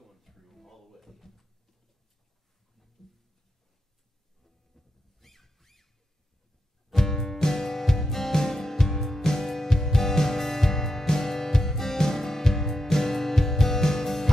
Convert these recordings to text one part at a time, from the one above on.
going through all the way.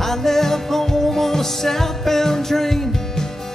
I left home on a southbound train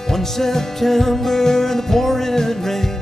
one September in the pouring rain.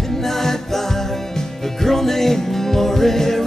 Midnight by a girl named Loretta.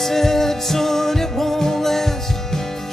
Said, son, it won't last.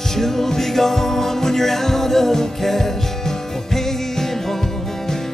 She'll be gone when you're out of cash. Well, hey, mom,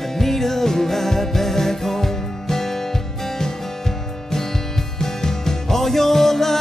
I need a ride back home. All your life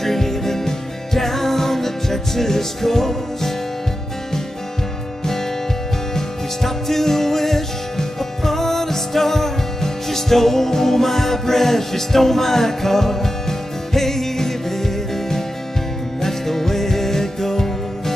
dreaming down the Texas coast. We stopped to wish upon a star. She stole my breath, she stole my car. Hey, baby, that's the way it goes.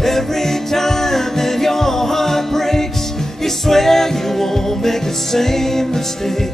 Every time that your heart breaks, you swear you won't make the same mistake.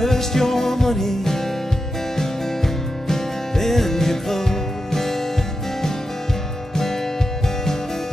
First your money, then your clothes.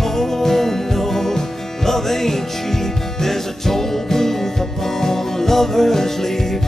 Oh no, love ain't cheap. There's a toll booth upon a lover's leave.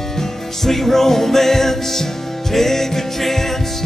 Sweet romance, take a chance.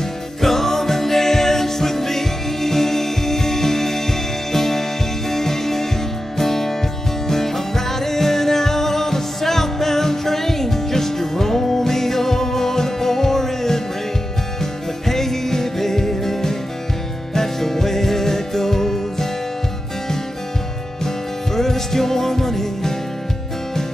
First your money,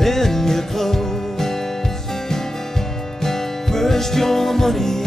then your clothes. First your money,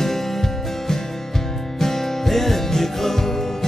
then your clothes.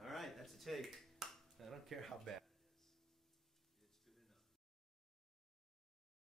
All right, that's a take. I don't care how bad.